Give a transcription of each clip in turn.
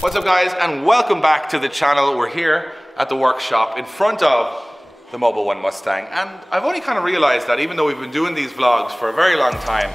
What's up guys and welcome back to the channel. We're here at the workshop in front of the Mobil 1 Mustang and I've only kind of realized that even though we've been doing these vlogs for a very long time,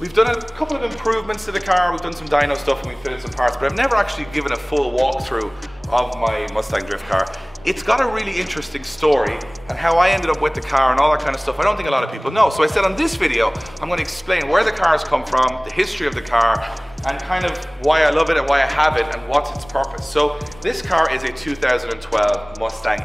we've done a couple of improvements to the car, we've done some dyno stuff and we've fitted some parts, but I've never actually given a full walkthrough of my Mustang drift car. It's got a really interesting story and how I ended up with the car and all that kind of stuff. I don't think a lot of people know. So I said on this video, I'm going to explain where the car has come from, the history of the car, and kind of why I love it and why I have it and what's its purpose. So this car is a 2012 Mustang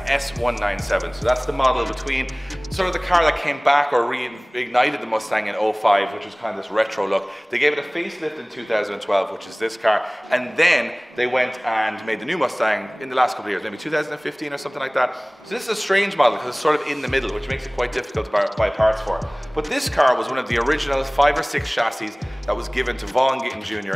S197. So that's the model between sort of the car that came back or reignited the Mustang in 05, which was kind of this retro look. They gave it a facelift in 2012, which is this car. And then they went and made the new Mustang in the last couple of years, maybe 2015 or something like that. So this is a strange model because it's sort of in the middle, which makes it quite difficult to buy parts for. But this car was one of the original five or six chassis that was given to Vaughn Gittin Jr.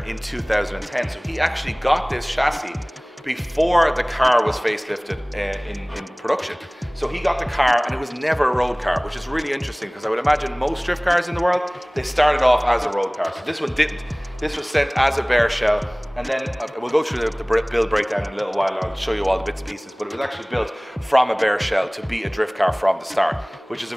in 2010. So he actually got this chassis before the car was facelifted uh, in, in production. So he got the car and it was never a road car, which is really interesting because I would imagine most drift cars in the world, they started off as a road car. So this one didn't. This was sent as a bare shell. And then uh, we'll go through the, the, build breakdown in a little while. I'll show you all the bits and pieces, but it was actually built from a bare shell to be a drift car from the start, which is a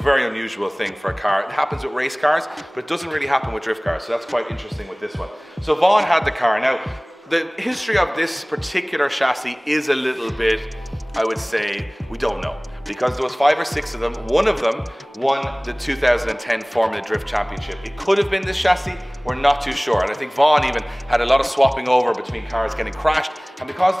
very unusual thing for a car. It happens with race cars, but it doesn't really happen with drift cars. So that's quite interesting with this one. So Vaughn had the car. Now, the history of this particular chassis is a little bit, I would say, we don't know. Because there was five or six of them, one of them won the 2010 Formula Drift Championship. It could have been this chassis, we're not too sure. And I think Vaughn even had a lot of swapping over between cars getting crashed. And because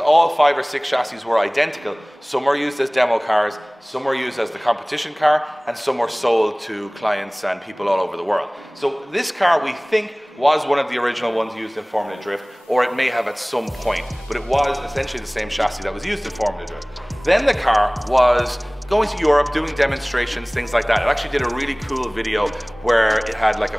all five or six chassis were identical, some were used as demo cars, some were used as the competition car, and some were sold to clients and people all over the world. So this car, we think, was one of the original ones used in Formula Drift, or it may have at some point, but it was essentially the same chassis that was used in Formula Drift. Then the car was going to Europe, doing demonstrations, things like that. It actually did a really cool video where it had like a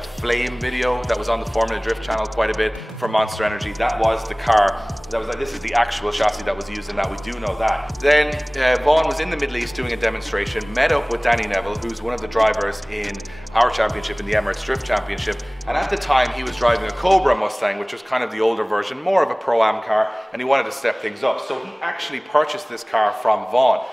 flame video that was on the Formula Drift channel quite a bit for Monster Energy. That was the car. That was like, this is the actual chassis that was used in that. We do know that. Then uh, Vaughn was in the Middle East doing a demonstration, met up with Danny Neville, who's one of the drivers in our championship, in the Emirates Drift Championship. And at the time, he was driving a Cobra Mustang, which was kind of the older version, more of a Pro-Am car, and he wanted to step things up. So he actually purchased this car from Vaughn.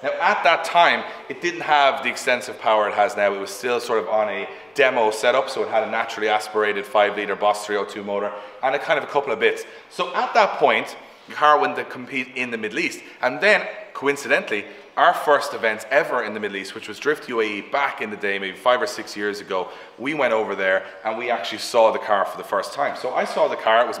Now, at that time, it didn't have the extensive power it has now. It was still sort of on a demo setup, so it had a naturally aspirated 5 litre Boss 302 motor and a kind of a couple of bits. So at that point, the car went to compete in the Middle East. And then, coincidentally, our first event ever in the Middle East, which was Drift UAE back in the day, maybe five or six years ago, we went over there and we actually saw the car for the first time. So I saw the car, it was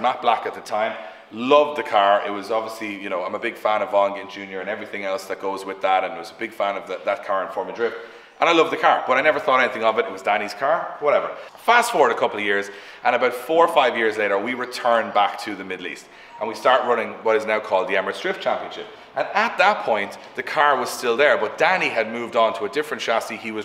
matte black at the time, loved the car. It was obviously, you know, I'm a big fan of Gittin Jr. and everything else that goes with that, and was a big fan of the, that car in Formula Drift. And I love the car, but I never thought anything of it. It was Danny's car, whatever. Fast forward a couple of years, and about four or five years later, we return back to the Middle East, and we start running what is now called the Emirates Drift Championship. And at that point, the car was still there, but Danny had moved on to a different chassis. He was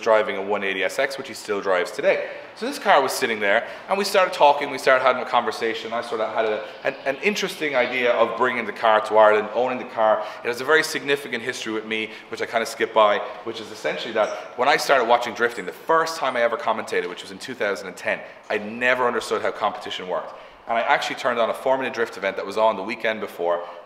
driving a 180SX, which he still drives today. So this car was sitting there, and we started talking, we started having a conversation. I sort of had a, an, an, interesting idea of bringing the car to Ireland, owning the car. It has a very significant history with me, which I kind of skip by, which is essentially that when I started watching drifting, the first time I ever commentated, which was in 2010, I never understood how competition worked and I actually turned on a Formula Drift event that was on the weekend before,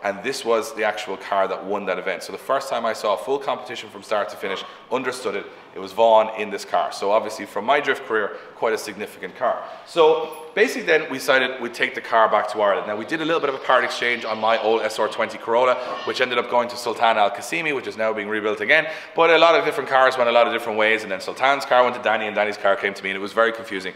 and this was the actual car that won that event. So the first time I saw a full competition from start to finish, understood it, it was Vaughn in this car. So obviously from my drift career, quite a significant car. So basically then we decided we'd take the car back to Ireland. Now we did a little bit of a part exchange on my old SR20 Corolla, which ended up going to Sultan Al Qasimi, which is now being rebuilt again. But a lot of different cars went a lot of different ways, and then Sultan's car went to Danny, and Danny's car came to me, and it was very confusing.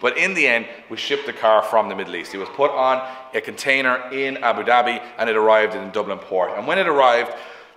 But in the end, we shipped the car from the Middle East. It was put on a container in Abu Dhabi, and it arrived in Dublin port. And when it arrived,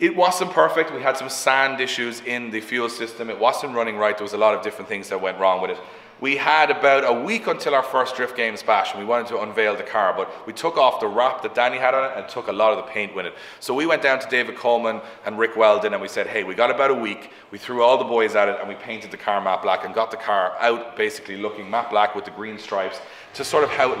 it wasn't perfect. We had some sand issues in the fuel system. It wasn't running right. There was a lot of different things that went wrong with it. We had about a week until our first Drift Games bash and we wanted to unveil the car, but we took off the wrap that Danny had on it and took a lot of the paint with it. So we went down to David Coleman and Rick Weldon and we said, hey, we got about a week. We threw all the boys at it and we painted the car matte black and got the car out basically looking matte black with the green stripes to sort of how it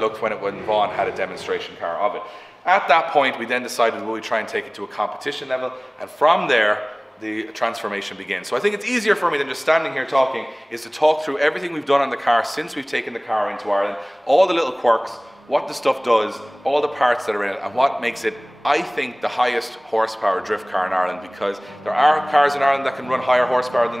looked when, it, when Vaughn had a demonstration car of it. At that point, we then decided will we try and take it to a competition level, and from there, the transformation begins. So I think it's easier for me than just standing here talking, is to talk through everything we've done on the car since we've taken the car into Ireland, all the little quirks, what the stuff does, all the parts that are in it, and what makes it I think the highest horsepower drift car in Ireland because there are cars in Ireland that can run higher horsepower than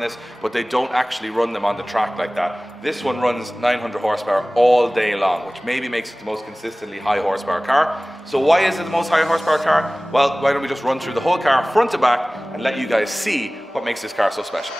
this, but they don't actually run them on the track like that. This one runs 900 horsepower all day long, which maybe makes it the most consistently high horsepower car. So why is it the most high horsepower car? Well, why don't we just run through the whole car front to back and let you guys see what makes this car so special.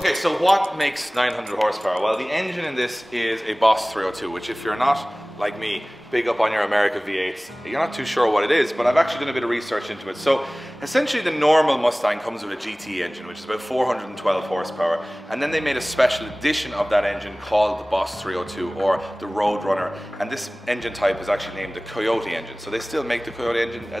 So what makes 900 horsepower? Well, the engine in this is a Boss 302, which if you're not like me, big up on your America V8s. You're not too sure what it is, but I've actually done a bit of research into it. So essentially the normal Mustang comes with a GT engine, which is about 412 horsepower. And then they made a special edition of that engine called the Boss 302 or the Roadrunner. And this engine type is actually named the Coyote engine. So they still make the Coyote engine uh,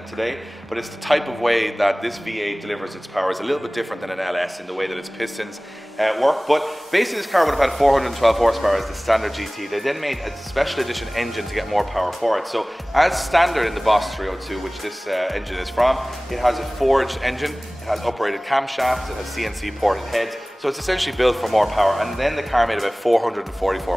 today, but it's the type of way that this V8 delivers its power is a little bit different than an LS in the way that its pistons uh, work. But basically this car would have had 412 horsepower as the standard GT. They then made a special edition engine to get more power for it. So as standard in the Boss 302, which this uh, engine is from, it has a forged engine, it has uprated camshafts, it has CNC ported heads, so it's essentially built for more power. And then the car made about 444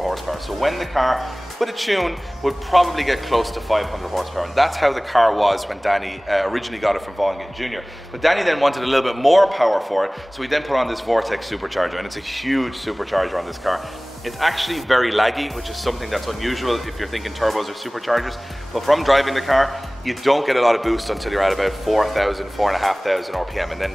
horsepower. So when the car with a tune would probably get close to 500 horsepower. And that's how the car was when Danny uh, originally got it from Vaughn Jr. But Danny then wanted a little bit more power for it, so he then put on this Vortech supercharger, and it's a huge supercharger on this car. It's actually very laggy, which is something that's unusual if you're thinking turbos or superchargers. But from driving the car, you don't get a lot of boost until you're at about 4,000, 4,500 RPM, and then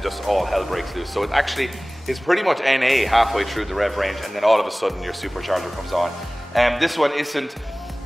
just all hell breaks loose. So it actually is pretty much NA halfway through the rev range, and then all of a sudden your supercharger comes on. Um, this one isn't,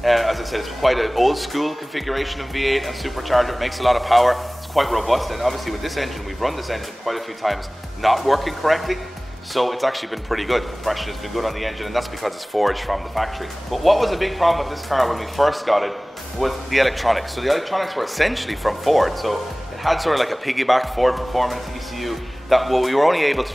uh, as I said, it's quite an old school configuration of V8 and supercharger. It makes a lot of power. It's quite robust, and obviously with this engine, we've run this engine quite a few times not working correctly. So it's actually been pretty good. Compression has been good on the engine and that's because it's forged from the factory. But what was a big problem with this car when we first got it was the electronics. So the electronics were essentially from Ford. So it had sort of like a piggyback Ford Performance ECU that well, we were only able to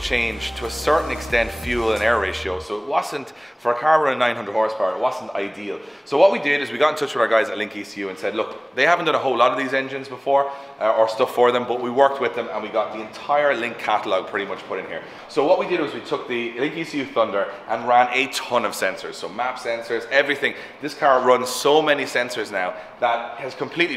change to a certain extent fuel and air ratio. So it wasn't, for a car running 900 horsepower, it wasn't ideal. So what we did is we got in touch with our guys at Link ECU and said, look, they haven't done a whole lot of these engines before uh, or stuff for them, but we worked with them and we got the entire Link catalog pretty much put in here. So what we did was we took the Link ECU Thunder and ran a ton of sensors. So map sensors, everything. This car runs so many sensors now that has completely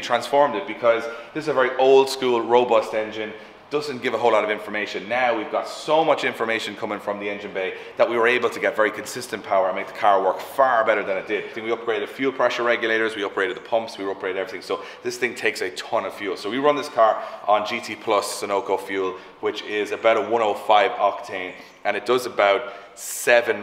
transformed it because this is a very old school, robust engine doesn't give a whole lot of information. Now we've got so much information coming from the engine bay that we were able to get very consistent power and make the car work far better than it did. I think We upgraded fuel pressure regulators, we upgraded the pumps, we upgraded everything. So this thing takes a ton of fuel. So we run this car on GT Plus Sunoco fuel, which is about a 105 octane, and it does about seven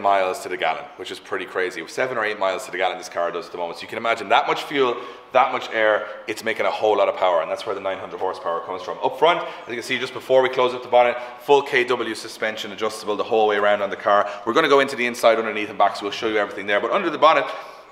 miles to the gallon, which is pretty crazy. Seven or eight miles to the gallon this car does at the moment. So you can imagine that much fuel, that much air, it's making a whole lot of power, and that's where the 900 horsepower comes from. Up front, as you can see just before we close up the bonnet, full KW suspension, adjustable the whole way around on the car. We're gonna go into the inside underneath and back, so we'll show you everything there. But under the bonnet,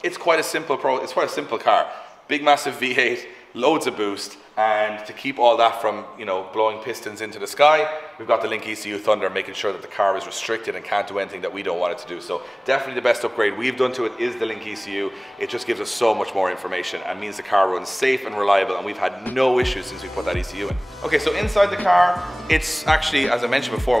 it's quite a simple pro, it's quite a simple car. Big massive V8, loads of boost, and to keep all that from you know blowing pistons into the sky, we've got the Link ECU Thunder making sure that the car is restricted and can't do anything that we don't want it to do. So definitely the best upgrade we've done to it is the Link ECU. It just gives us so much more information and means the car runs safe and reliable and we've had no issues since we put that ECU in. Okay, so inside the car, it's actually, as I mentioned before,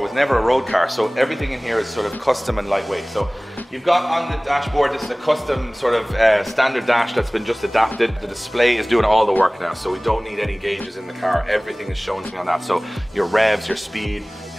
was never a road car. So everything in here is sort of custom and lightweight. So you've got on the dashboard, this is a custom sort of uh, standard dash that's been just adapted. The display is doing all the work now. So we don't need any gauges in the car. Everything is shown to me on that. So your revs, your speed,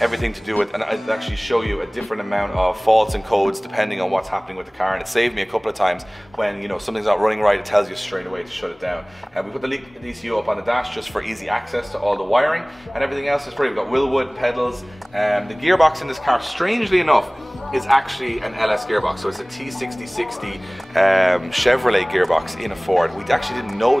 everything to do with, and I actually show you a different amount of faults and codes depending on what's happening with the car. And it saved me a couple of times when you know something's not running right, it tells you straight away to shut it down. And we put the ECU up on the dash just for easy access to all the wiring, and everything else is pretty. We've got Wilwood pedals. Um, the gearbox in this car, strangely enough, is actually an LS gearbox. So it's a T6060 um, Chevrolet gearbox in a Ford. We actually didn't know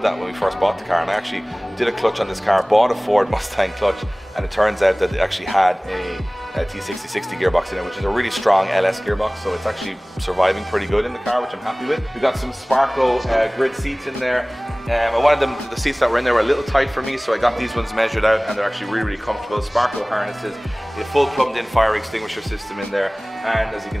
that when we first bought the car, and I actually did a clutch on this car, bought a Ford Mustang clutch, and it turns out that it actually had a, a T6060 gearbox in it, which is a really strong LS gearbox, so it's actually surviving pretty good in the car, which I'm happy with. We've got some Sparco uh, grid seats in there. Um, I wanted them, the seats that were in there were a little tight for me, so I got these ones measured out, and they're actually really, really comfortable. Sparco harnesses. a full plumbed in fire extinguisher system in there. And as you can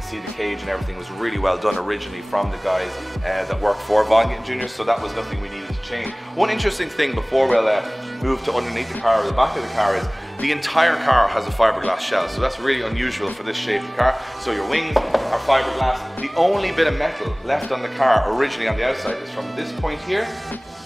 see, the cage and everything was really well done originally from the guys uh, that worked for Vaughn Jr., So that was nothing we needed to change. One interesting thing before we'll uh, move to underneath the car or the back of the car is the entire car has a fiberglass shell, so that's really unusual for this shape of car. So your wings are fiberglass. The only bit of metal left on the car originally on the outside is from this point here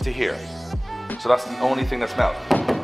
to here. So that's the only thing that's metal.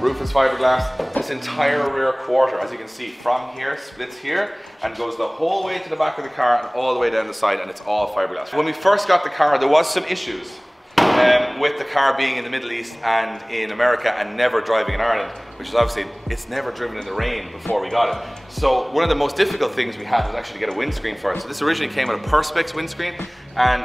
Roof is fiberglass. This entire rear quarter, as you can see, from here, splits here, and goes the whole way to the back of the car and all the way down the side, and it's all fiberglass. When we first got the car, there was some issues um, with the car being in the Middle East and in America and never driving in Ireland, which is obviously, it's never driven in the rain before we got it. So one of the most difficult things we had was actually to get a windscreen for it. So this originally came with a Perspex windscreen, and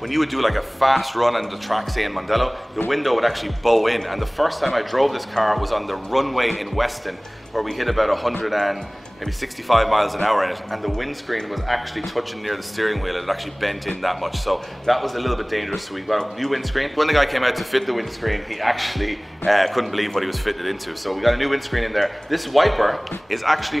when you would do like a fast run on the track, say in Mondello, the window would actually bow in. And the first time I drove this car was on the runway in Weston, where we hit about 100 and maybe 65 miles an hour in it and the windscreen was actually touching near the steering wheel it actually bent in that much so that was a little bit dangerous so we got a new windscreen when the guy came out to fit the windscreen he actually uh, couldn't believe what he was fitted into so we got a new windscreen in there. This wiper is actually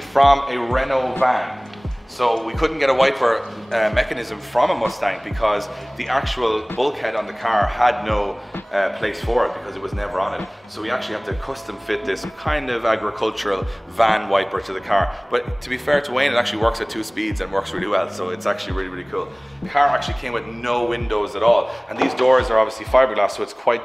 from a Renault van so we couldn't get a wiper uh, mechanism from a Mustang because the actual bulkhead on the car had no uh, place for it because it was never on it. So we actually have to custom fit this kind of agricultural van wiper to the car. But to be fair to Wayne, it actually works at two speeds and works really well. So it's actually really, really cool. The car actually came with no windows at all. And these doors are obviously fiberglass, so it's quite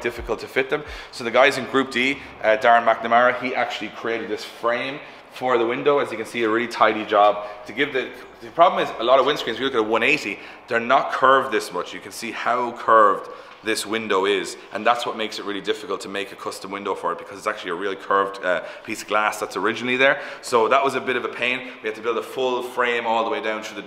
difficult to fit them. So the guys in Group D, uh, Darren McNamara, he actually created this frame for the window. As you can see, a really tidy job. To give the, the problem is a lot of windscreens, if you look at a 180, they're not curved this much. You can see how curved this window is and that's what makes it really difficult to make a custom window for it because it's actually a really curved uh, piece of glass that's originally there so that was a bit of a pain we had to build a full frame all the way down through the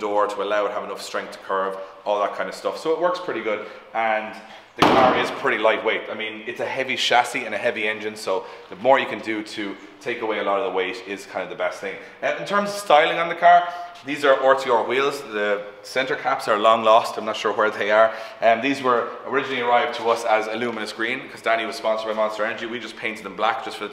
door to allow it have enough strength to curve all that kind of stuff so it works pretty good and the car is pretty lightweight. I mean, it's a heavy chassis and a heavy engine, so the more you can do to take away a lot of the weight is kind of the best thing. Uh, in terms of styling on the car, these are RTR wheels. The center caps are long lost. I'm not sure where they are. Um, these were originally arrived to us as Illuminous Green because Danny was sponsored by Monster Energy. We just painted them black just for the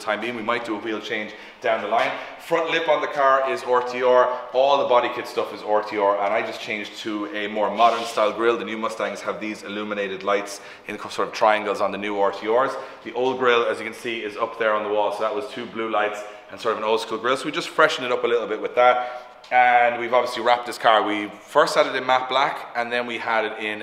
time being. We might do a wheel change down the line. Front lip on the car is RTR. All the body kit stuff is RTR. And I just changed to a more modern style grille. The new Mustangs have these illuminated lights in sort of triangles on the new RTRs. The old grille, as you can see, is up there on the wall. So that was two blue lights and sort of an old school grille. So we just freshened it up a little bit with that and we've obviously wrapped this car. We first had it in matte black and then we had it in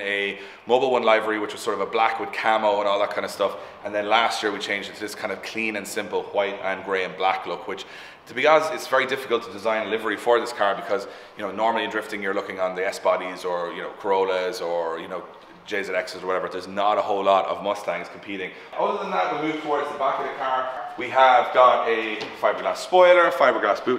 a Mobil One livery which was sort of a black with camo and all that kind of stuff and then last year we changed it to this kind of clean and simple white and grey and black look which to be honest it's very difficult to design a livery for this car because you know normally in drifting you're looking on the S bodies or you know Corollas or you know JZXs or whatever, there's not a whole lot of Mustangs competing. Other than that, we move towards the back of the car. We have got a fiberglass spoiler, fiberglass boot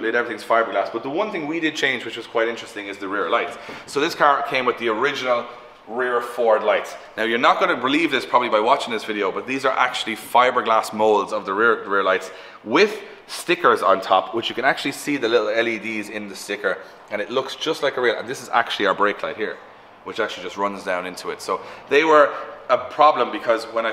lid, everything's fiberglass. But the one thing we did change, which was quite interesting, is the rear lights. So this car came with the original rear Ford lights. Now you're not going to believe this probably by watching this video, but these are actually fiberglass molds of the rear, the rear lights with stickers on top, which you can actually see the little LEDs in the sticker, and it looks just like a real, and this is actually our brake light here which actually just runs down into it. So they were a problem because when I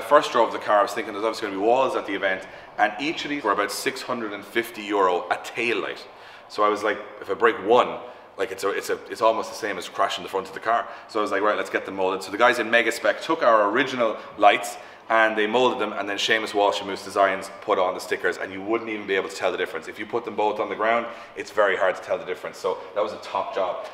first drove the car, I was thinking there's obviously going to be walls at the event, and each of these were about 650 euro a tail light. So I was like, if I break one, like it's a, it's a, it's almost the same as crashing the front of the car. So I was like, right, let's get them molded. So the guys in Mega Spec took our original lights and they molded them and then Seamus Walsh and Moose Designs put on the stickers and you wouldn't even be able to tell the difference. If you put them both on the ground, it's very hard to tell the difference. So that was a top job.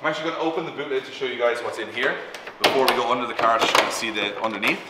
I'm actually going to open the boot lid to show you guys what's in here before we go under the car to see the underneath.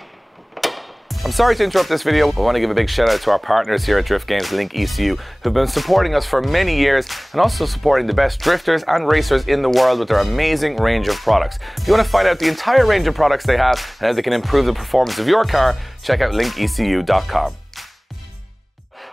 I'm sorry to interrupt this video. I want to give a big shout out to our partners here at Drift Games Link ECU who've been supporting us for many years and also supporting the best drifters and racers in the world with their amazing range of products. If you want to find out the entire range of products they have and how they can improve the performance of your car, check out linkecu.com.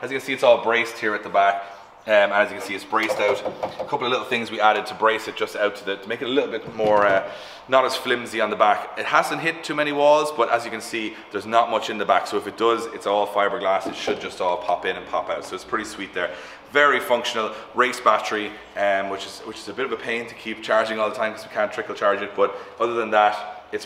As you can see, it's all braced here at the back. Um, as you can see, it's braced out. A couple of little things we added to brace it just out to, the, to make it a little bit more, uh, not as flimsy on the back. It hasn't hit too many walls, but as you can see, there's not much in the back. So if it does, it's all fiberglass. It should just all pop in and pop out. So it's pretty sweet there. very functional race battery, um, which is which is a bit of a pain to keep charging all the time because we can't trickle charge it. But other than that, it's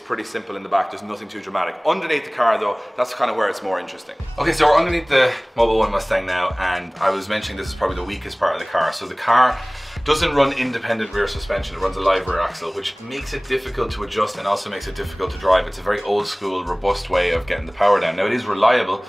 pretty simple in the back. There's nothing too dramatic. Underneath the car though, that's kind of where it's more interesting. Okay, so we're underneath the Mobil 1 Mustang now, and I was mentioning this is probably the weakest part of the car. So the car doesn't run independent rear suspension, it runs a live rear axle, which makes it difficult to adjust and also makes it difficult to drive. It's a very old school, robust way of getting the power down. Now it is reliable,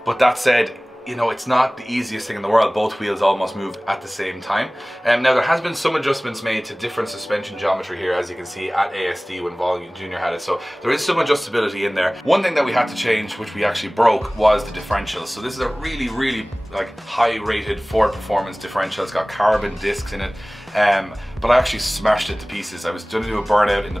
but that said, you know, it's not the easiest thing in the world. Both wheels almost move at the same time. Um, now, there has been some adjustments made to different suspension geometry here, as you can see at ASD when Vaughn Junior had it. So there is some adjustability in there. One thing that we had to change, which we actually broke, was the differential. So this is a really, really like high rated Ford Performance differential. It's got carbon discs in it. Um, but I actually smashed it to pieces. I was going to do a burnout in the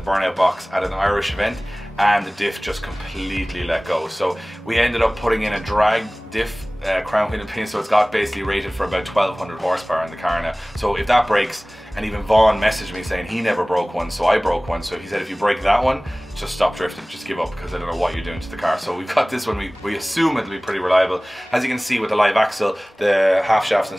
burnout box at an Irish event and the diff just completely let go. So we ended up putting in a drag diff uh, crown wheel and pin, so it's got basically rated for about 1200 horsepower in the car now. So if that breaks, and even Vaughn messaged me saying he never broke one, so I broke one. So he said if you break that one, just stop drifting, just give up because I don't know what you're doing to the car. So we've got this one, we, we assume it'll be pretty reliable. As you can see with the live axle, the half shafts and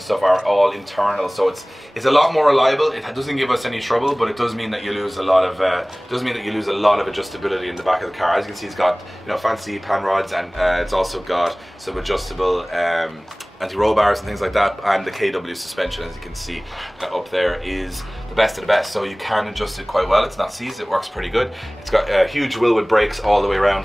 stuff are all internal, so it's it's a lot more reliable. It doesn't give us any trouble, but it does mean that you lose a lot of uh, does mean that you lose a lot of adjustability in the back of the car. As you can see, it's got you know fancy pan rods and uh, it's also got some adjustable. Um, anti-roll bars and things like that and the KW suspension as you can see uh, up there is the best of the best. So you can adjust it quite well. It's not seized. It works pretty good. It's got uh, huge Wilwood brakes all the way around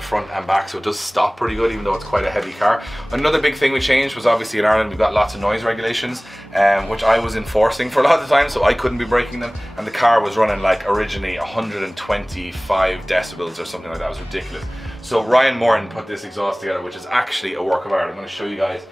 front and back so it does stop pretty good even though it's quite a heavy car. Another big thing we changed was obviously in Ireland we've got lots of noise regulations um, which I was enforcing for a lot of the time so I couldn't be breaking them and the car was running like originally 125 decibels or something like that. It was ridiculous. So Ryan Morton put this exhaust together which is actually a work of art. I'm going to show you guys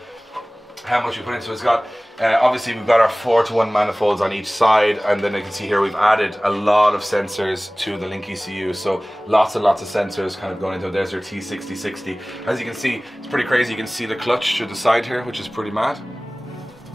how much we put in. So it's got, uh, obviously we've got our 4 to 1 manifolds on each side and then you can see here we've added a lot of sensors to the Link ECU. So lots and lots of sensors kind of going into it. There's your T6060. As you can see, it's pretty crazy. You can see the clutch to the side here, which is pretty mad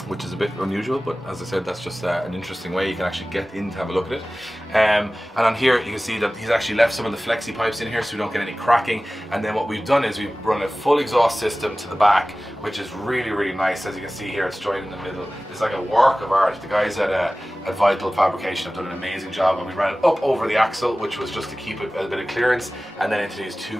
which is a bit unusual, but as I said, that's just uh, an interesting way you can actually get in to have a look at it. Um, and on here, you can see that he's actually left some of the flexi pipes in here so we don't get any cracking. And then what we've done is we've run a full exhaust system to the back, which is really, really nice. As you can see here, it's joined in the middle. It's like a work of art. The guys at, uh, at Vital Fabrication have done an amazing job. And we ran it up over the axle, which was just to keep it a bit of clearance, and then into these two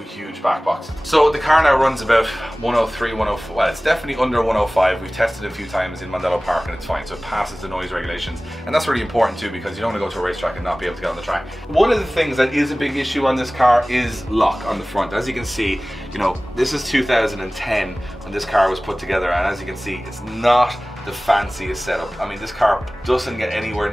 huge back boxes. So the car now runs about 103, 104, well, it's definitely under 105. We've tested a few times in Mondello Park and it's fine. So it passes the noise regulations. And that's really important too because you don't want to go to a racetrack and not be able to get on the track. One of the things that is a big issue on this car is lock on the front. As you can see, you know, this is 2010 when this car was put together and as you can see, it's not the fanciest setup. I mean, this car doesn't get anywhere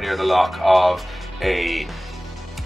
near the lock of a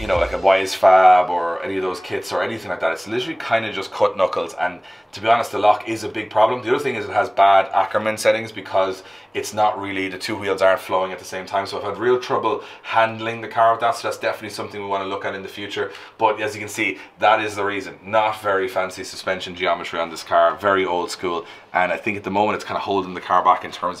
you know, like a Wisefab or any of those kits or anything like that. It's literally kind of just cut knuckles and to be honest, the lock is a big problem. The other thing is it has bad Ackerman settings because it's not really, the two wheels aren't flowing at the same time. So I've had real trouble handling the car with that. So that's definitely something we want to look at in the future. But as you can see, that is the reason. Not very fancy suspension geometry on this car, very old school. And I think at the moment it's kind of holding the car back in terms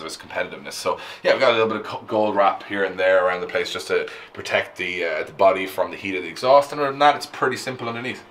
of its competitiveness. So yeah, we've got a little bit of gold wrap here and there around the place just to protect the, uh, the body from the heat of the exhaust. And other than that, it's pretty simple underneath.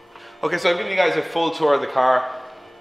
Okay, so I've given you guys a full tour of the car.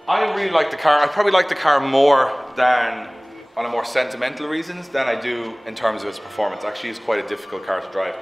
I really like the car. I probably like the car more than on a more sentimental reasons than I do in terms of its performance. Actually, it's quite a difficult car to drive.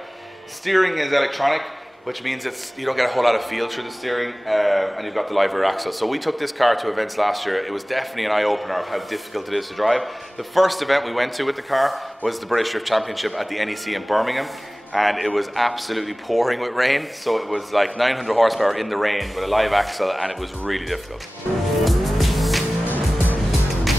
Steering is electronic, which means it's you don't get a whole lot of feel through the steering, uh, and you've got the live rear axle. So we took this car to events last year. It was definitely an eye opener of how difficult it is to drive. The first event we went to with the car was the British Drift Championship at the NEC in Birmingham and it was absolutely pouring with rain. So it was like 900 horsepower in the rain with a live axle and it was really difficult.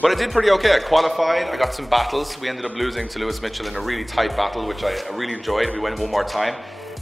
But I did pretty okay. I qualified, I got some battles. We ended up losing to Lewis Mitchell in a really tight battle, which I really enjoyed. We went one more time.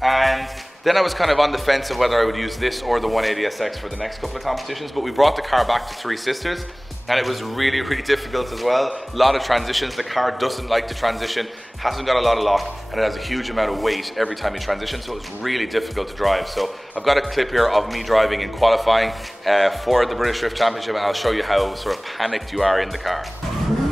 And then I was kind of on the fence of whether I would use this or the 180SX for the next couple of competitions, but we brought the car back to Three Sisters and it was really, really difficult as well. A lot of transitions. The car doesn't like to transition, hasn't got a lot of lock, and it has a huge amount of weight every time you transition, so it's really difficult to drive. So I've got a clip here of me driving in qualifying uh, for the British Drift Championship, and I'll show you how sort of panicked you are in the car.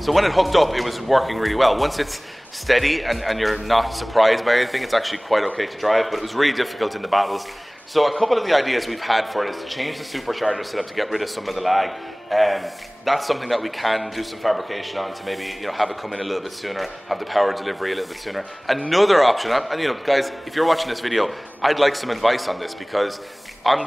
So when it hooked up, it was working really well. Once it's steady and, and you're not surprised by anything, it's actually quite okay to drive, but it was really difficult in the battles. So a couple of the ideas we've had for it is to change the supercharger setup to get rid of some of the lag. Um, that's something that we can do some fabrication on to maybe you know have it come in a little bit sooner, have the power delivery a little bit sooner. Another option, and you know, guys, if you're watching this video, I'd like some advice on this because I'm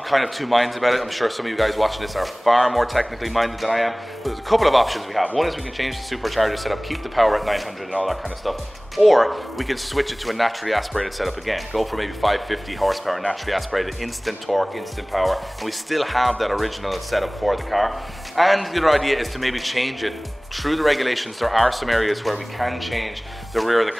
kind of two minds about it. I'm sure some of you guys watching this are far more technically minded than I am. But there's a couple of options we have. One is we can change the supercharger setup, keep the power at 900 and all that kind of stuff. Or we can switch it to a naturally aspirated setup again. Go for maybe 550 horsepower, naturally aspirated, instant torque, instant power. And we still have that original setup for the car. And the other idea is to maybe change it through the regulations. There are some areas where we can change the rear of the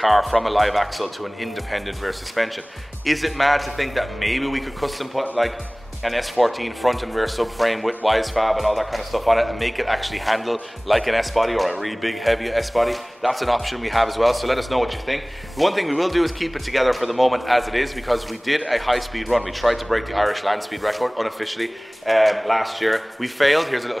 car from a live axle to an independent rear suspension. Is it mad to think that maybe we could custom put like an S14 front and rear subframe with Wisefab and all that kind of stuff on it and make it actually handle like an S-body or a really big heavy S-body. That's an option we have as well, so let us know what you think. The one thing we will do is keep it together for the moment as it is because we did a high speed run. We tried to break the Irish land speed record unofficially um, last year. We failed, here's a little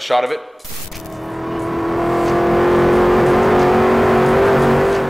shot of it.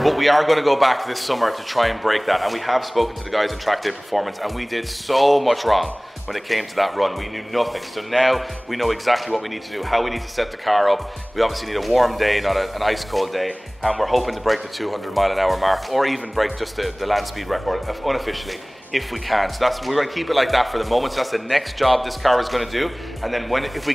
But we are going to go back this summer to try and break that. And we have spoken to the guys in Track Day Performance and we did so much wrong when it came to that run. We knew nothing. So now we know exactly what we need to do, how we need to set the car up. We obviously need a warm day, not a, an ice cold day. And we're hoping to break the 200 mile an hour mark or even break just the, the land speed record unofficially if we can. So that's we're going to keep it like that for the moment. So that's the next job this car is going to do. And then when if we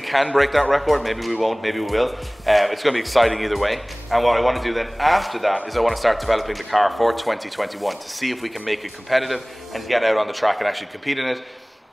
can break that record, maybe we won't, maybe we will. Um, it's going to be exciting either way. And what I want to do then after that is I want to start developing the car for 2021 to see if we can make it competitive and get out on the track and actually compete in it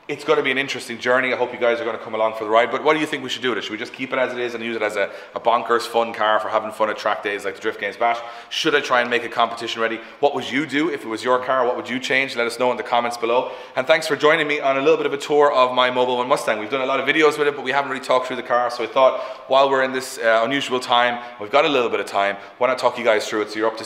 it's going to be an interesting journey. I hope you guys are going to come along for the ride. But what do you think we should do with it? Should we just keep it as it is and use it as a, a bonkers fun car for having fun at track days like the Drift Games Bash? Should I try and make it competition ready? What would you do if it was your car? What would you change? Let us know in the comments below. And thanks for joining me on a little bit of a tour of my Mobil 1 Mustang. We've done a lot of videos with it, but we haven't really talked through the car. So I thought while we're in this uh, unusual time, we've got a little bit of time, why not talk you guys through it so you're up to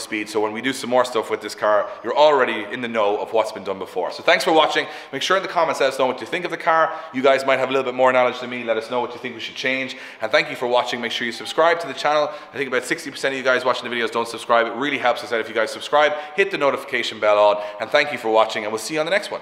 speed. So when we do some more stuff with this car, you're already in the know of what's been done before. So thanks for watching. Make sure in the comments let us know what you think of the car. You guys might have a little bit more knowledge than me. Let us know what you think we should change. And thank you for watching. Make sure you subscribe to the channel. I think about 60% of you guys watching the videos don't subscribe. It really helps us out if you guys subscribe. Hit the notification bell on. And thank you for watching. And we'll see you on the next one.